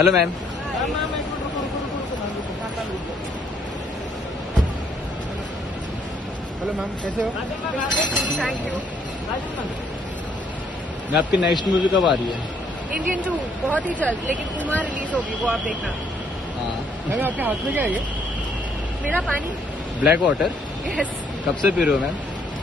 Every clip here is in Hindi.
हेलो मैम हेलो मैम कैसे हो? मैं आपकी नेक्स्ट मूवी कब आ रही है? इंडियन टू बहुत ही जल्द लेकिन कुमार रिलीज़ होगी वो आप देखना। हाँ। मैम आपके हाथ में क्या है ये? मेरा पानी? ब्लैक वाटर यस कब से पी रहे हो मैम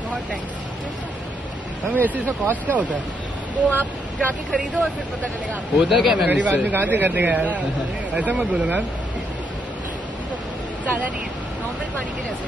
बहुत थैंक्स मैम ऐसे इसका कॉस्ट क्या होता है? वो आप जाके खरीदो और फिर पता चलेगा होता क्या मैम गरीब आदमी? कहाँ से कर देगा यार? ऐसा मत बोलो मैम। ज़्यादा नहीं है। नॉर्मल पानी के जैसे।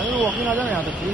Ayo, wakil ada nih, ada sih.